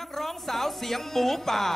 นักร้องสาวเสียงหมูป่า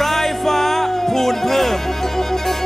ปลายฟ้าพูนเพิ่ม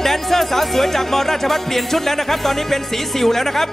แดนเซอร์สาวสวยจากมอราชพัฒเปลี่ยนชุดแล้วนะครับ ตอนนี้เป็นสีสิวแล้วนะครับ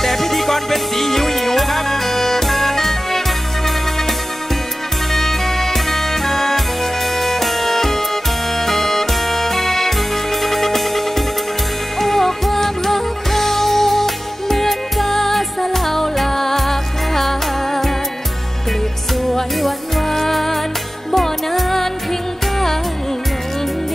แต่พิธีกรเป็นสีหิวหิวครับ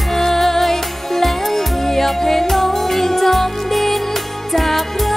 อยแล้วเหยียบให้ลงจอมดินจากเรื่อ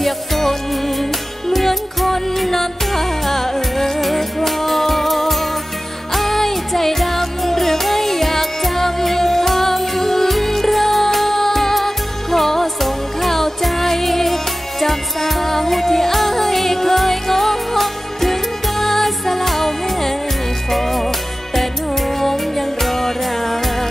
เปียกฝน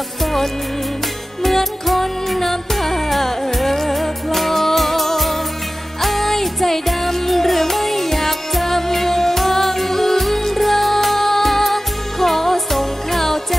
ยกตนเหมือนคนน้ำตาเออคลออายใจดำหรือไม่อยากจำคำามรอ ขอส่งข่าวใจ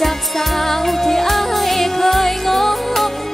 จากสาวที่อายเคยงอ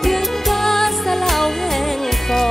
ถึงกาสลาแห่งฟอ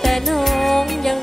แต่น้องยัง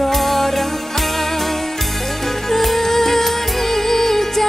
รอรับอายรื่นใจ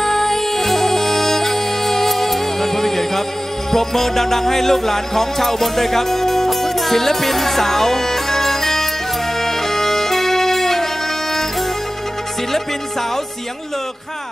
ท่านผู้มีเกียรครับปรบมือดัง ๆ ให้ลูกหลานของชาวบนด้วยครับศิลปินสาว ศิลปินสาวเสียงเลอค่า